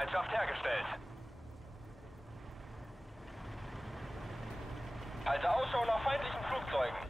Alarmbereitschaft hergestellt. Halte Ausschau nach feindlichen Flugzeugen.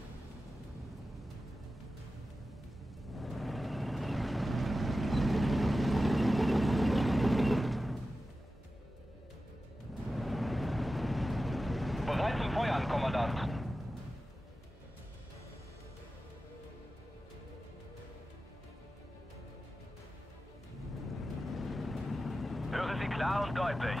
Klar und deutlich.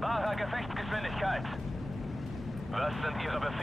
Wahrer Gefechtsgeschwindigkeit. Was sind Ihre Befehle?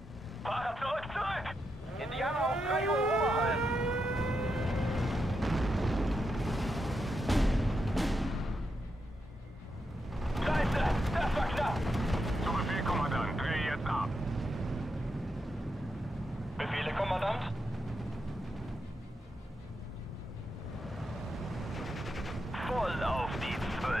die 12.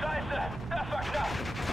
Scheiße, das war knapp.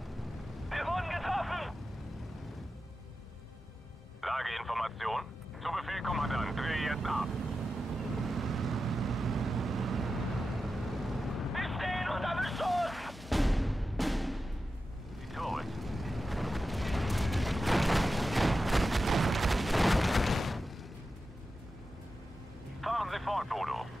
svar på då.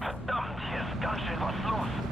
Verdammt, hier ist ganz schön was los.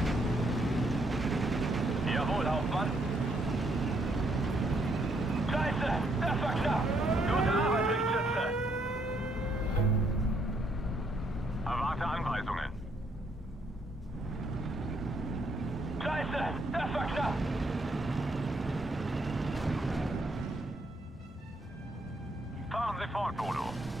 ボール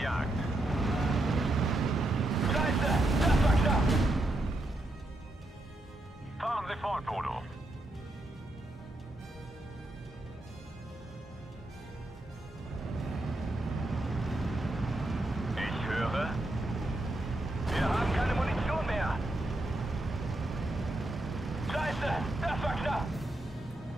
Jagd.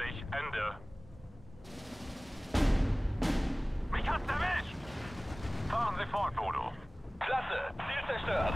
Endlich Ende. Mich hat's erwischt! Fahren Sie fort, Bodo. Klasse, Ziel zerstört.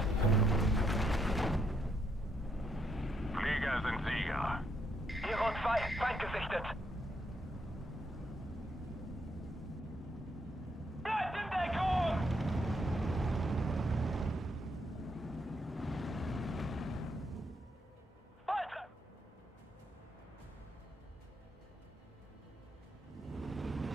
Flieger sind Sieger. Hero 2,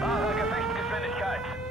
Wahre Gefechtsgeschwindigkeit.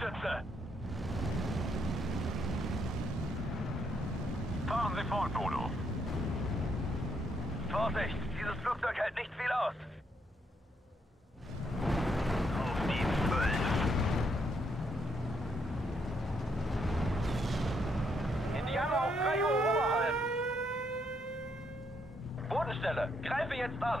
Haltestelle. Greife jetzt an.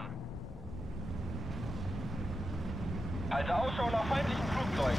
Halte Ausschau nach feindlichen Flugzeugen.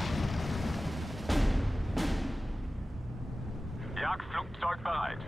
Jagdflugzeug bereit.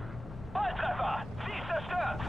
Balltreffer! Sie ist zerstört!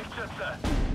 Zniszczę C.